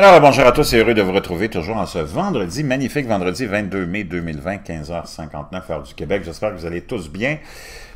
Alors, bonjour à tous et heureux de vous retrouver toujours en ce vendredi, magnifique vendredi 22 mai 2020, 15h59, heure du Québec. J'espère que vous allez tous bien.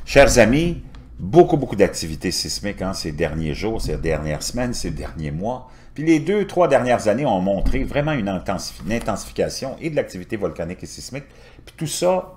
Chers amis, beaucoup, beaucoup d'activités sismiques hein, ces derniers jours, ces dernières semaines, ces derniers mois. Puis les deux, trois dernières années ont montré vraiment une, intensification et de l'activité volcanique et sismique. Puis tout ça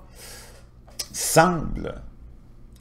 semble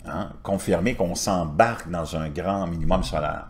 hein, confirmer qu'on s'embarque dans un grand minimum solaire.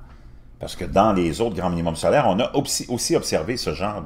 Parce que dans les autres grands minimums solaires, on a aussi observé ce genre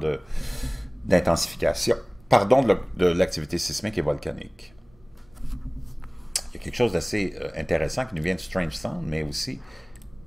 d'intensification, pardon, de l'activité sismique et volcanique. Il y a quelque chose d'assez euh, intéressant qui nous vient de Strange Sound, mais aussi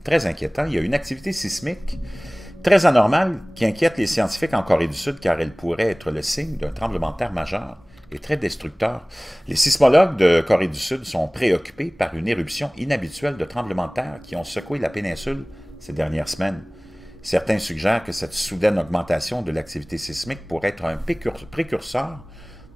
très inquiétant. Il y a une activité sismique très anormale qui inquiète les scientifiques en Corée du Sud car elle pourrait être le signe d'un tremblement de terre majeur et très destructeur. Les sismologues de Corée du Sud sont préoccupés par une éruption inhabituelle de tremblements de terre qui ont secoué la péninsule ces dernières semaines. Certains suggèrent que cette soudaine augmentation de l'activité sismique pourrait être un précurseur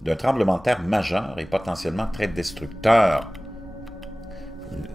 d'un tremblement de terre majeur et potentiellement très destructeur.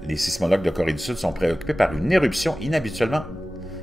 Les sismologues de Corée du Sud sont préoccupés par une éruption inhabituellement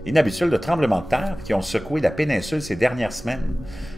inhabituelle de tremblements de terre qui ont secoué la péninsule ces dernières semaines.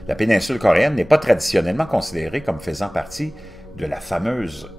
La péninsule coréenne n'est pas traditionnellement considérée comme faisant partie de la fameuse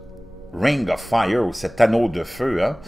Ring of Fire, ou cet anneau de feu, hein,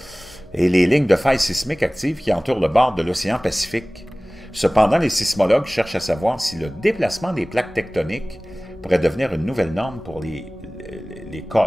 et les lignes de faille sismiques actives qui entourent le bord de l'océan Pacifique. Cependant, les sismologues cherchent à savoir si le déplacement des plaques tectoniques pourrait devenir une nouvelle norme pour les,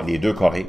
les, deux Corées.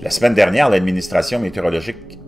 La semaine dernière, l'administration météorologique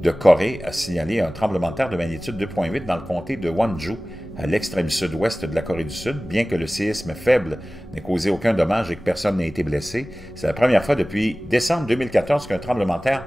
de Corée a signalé un tremblement de terre de magnitude 2.8 dans le comté de Wonju, à l'extrême sud-ouest de la Corée du Sud, bien que le séisme faible n'ait causé aucun dommage et que personne n'ait été blessé. C'est la première fois depuis décembre 2014 qu'un tremblement de terre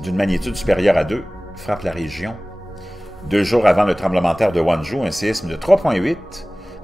d'une magnitude supérieure à 2 frappe la région. Deux jours avant le tremblement de terre de Wanzhou, un séisme de 3.8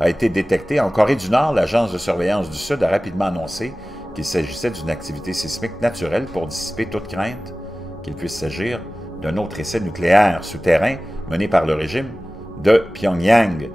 a été détecté en Corée du Nord. L'Agence de surveillance du Sud a rapidement annoncé qu'il s'agissait d'une activité sismique naturelle pour dissiper toute crainte qu'il puisse s'agir d'un autre essai nucléaire souterrain mené par le régime de Pyongyang.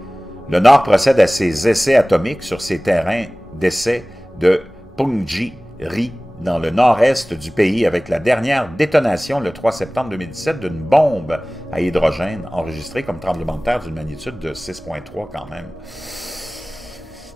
Le Nord procède à ses essais atomiques sur ses terrains d'essai de Punggye-ri dans le nord-est du pays avec la dernière détonation le 3 septembre 2017 d'une bombe à hydrogène enregistrée comme tremblement de terre d'une magnitude de 6.3 quand même.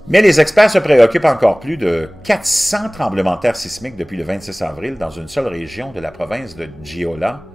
Mais les experts se préoccupent encore plus de 400 tremblements de terre sismiques depuis le 26 avril dans une seule région de la province de Giola,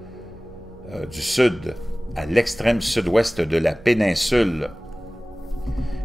euh, du sud, à l'extrême sud-ouest de la péninsule.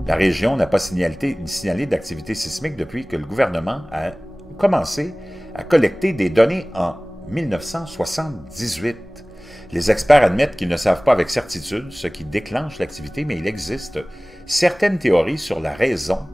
La région n'a pas signalé, signalé d'activité sismique depuis que le gouvernement a commencé à collecter des données en 1978. Les experts admettent qu'ils ne savent pas avec certitude ce qui déclenche l'activité, mais il existe certaines théories sur la raison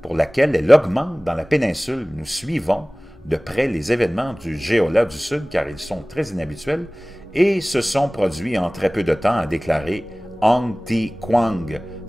pour laquelle elle augmente dans la péninsule. Nous suivons de près les événements du Géola du Sud car ils sont très inhabituels et se sont produits en très peu de temps, a déclaré Hong Ti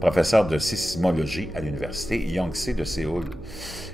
professeur de sismologie à l'université Yonsei de Séoul.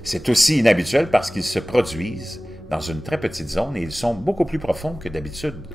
C'est aussi inhabituel parce qu'ils se produisent dans une très petite zone et ils sont beaucoup plus profonds que d'habitude.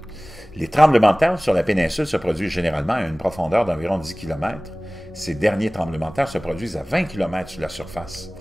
Les tremblements de terre sur la péninsule se produisent généralement à une profondeur d'environ 10 km. Ces derniers tremblements de terre se produisent à 20 km sur la surface.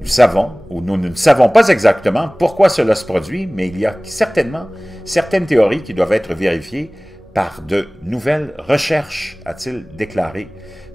Nous savons, ou nous ne savons pas exactement pourquoi cela se produit, mais il y a certainement certaines théories qui doivent être vérifiées par de nouvelles recherches, a-t-il déclaré.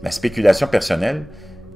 Ma spéculation personnelle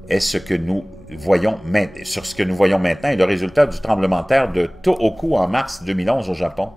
est ce que nous voyons sur ce que nous voyons maintenant est le résultat du tremblement de terre de Tohoku en mars 2011 au Japon,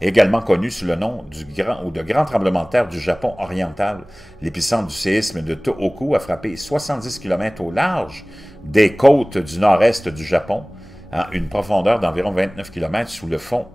également connu sous le nom du grand ou de grand tremblement de terre du Japon oriental. L'épicentre du séisme de Tohoku a frappé 70 km au large des côtes du nord-est du Japon, à une profondeur d'environ 29 km sous le fond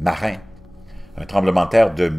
marin. Un tremblement de terre de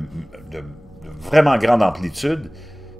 vraiment grande amplitude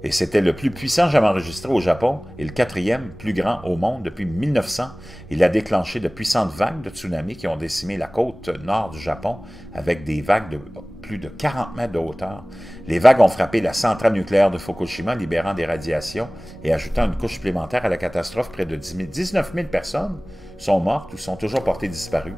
et c'était le plus puissant jamais enregistré au Japon et le quatrième plus grand au monde depuis 1900. Il a déclenché de puissantes vagues de tsunami qui ont décimé la côte nord du Japon avec des vagues de plus de 40 mètres de hauteur. Les vagues ont frappé la centrale nucléaire de Fukushima, libérant des radiations et ajoutant une couche supplémentaire à la catastrophe. Près de 19 000 personnes sont mortes ou sont toujours portées disparues.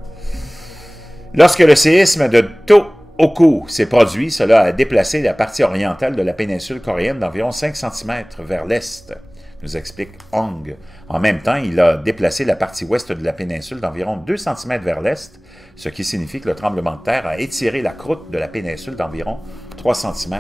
Lorsque le séisme de To Oku s'est produit, cela a déplacé la partie orientale de la péninsule coréenne d'environ 5 cm vers l'est, nous explique Hong. En même temps, il a déplacé la partie ouest de la péninsule d'environ 2 cm vers l'est, ce qui signifie que le tremblement de terre a étiré la croûte de la péninsule d'environ 3 cm.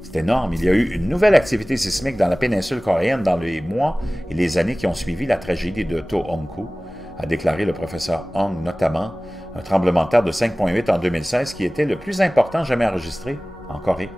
C'est énorme. Il y a eu une nouvelle activité sismique dans la péninsule coréenne dans les mois et les années qui ont suivi la tragédie de Tohoku, a déclaré le professeur Hong, notamment un tremblement de terre de 5,8 en 2016 qui était le plus important jamais enregistré en Corée.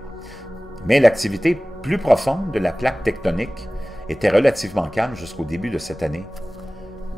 Mais l'activité plus profonde de la plaque tectonique était relativement calme jusqu'au début de cette année.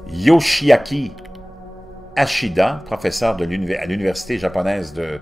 Yoshiaki Ashida, professeur de à l'université japonaise de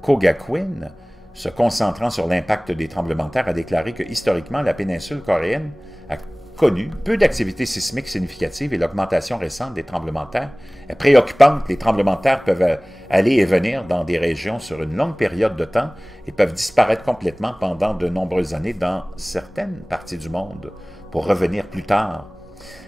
Kogakuin, se concentrant sur l'impact des tremblements de terre, a déclaré que historiquement, la péninsule coréenne a connu peu d'activités sismiques significatives et l'augmentation récente des tremblements de terre est préoccupante. Les tremblements de terre peuvent aller et venir dans des régions sur une longue période de temps et peuvent disparaître complètement pendant de nombreuses années dans certaines parties du monde pour revenir plus tard.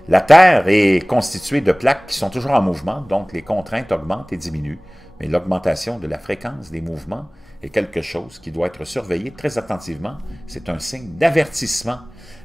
La Terre est constituée de plaques qui sont toujours en mouvement, donc les contraintes augmentent et diminuent, mais l'augmentation de la fréquence des mouvements est quelque chose qui doit être surveillé très attentivement. C'est un signe d'avertissement.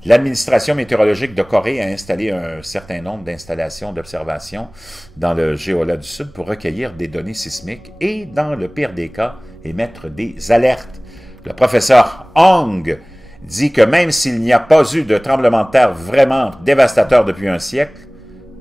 L'administration météorologique de Corée a installé un certain nombre d'installations d'observation dans le Géola du Sud pour recueillir des données sismiques et, dans le pire des cas, émettre des alertes. Le professeur Hong dit que même s'il n'y a pas eu de tremblement de terre vraiment dévastateur depuis un siècle,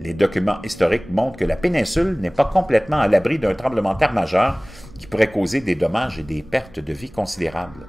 les documents historiques montrent que la péninsule n'est pas complètement à l'abri d'un tremblement de terre majeur qui pourrait causer des dommages et des pertes de vie considérables.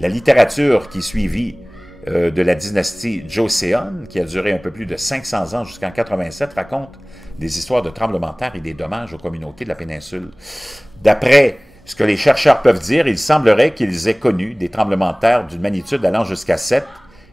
La littérature qui suivit euh, de la dynastie Joseon, qui a duré un peu plus de 500 ans jusqu'en 87, raconte des histoires de tremblements de terre et des dommages aux communautés de la péninsule. D'après ce que les chercheurs peuvent dire, il semblerait qu'ils aient connu des tremblements de terre d'une magnitude allant jusqu'à 7,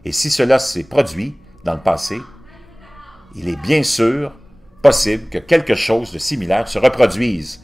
et si cela s'est produit dans le passé, il est bien sûr possible que quelque chose de similaire se reproduise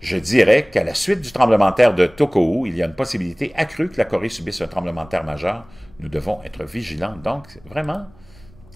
je dirais qu'à la suite du tremblement de terre de Tokou, il y a une possibilité accrue que la Corée subisse un tremblement de terre majeur. Nous devons être vigilants. Donc, vraiment,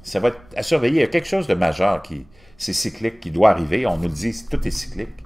ça va être à surveiller. Il y a quelque chose de majeur qui, c'est cyclique, qui doit arriver. On nous le dit, tout est cyclique.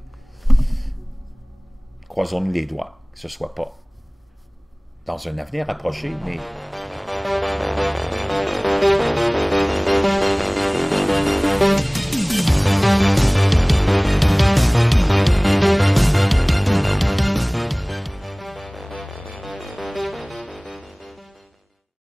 Croisons-nous les doigts, que ce ne soit pas dans un avenir approché, mais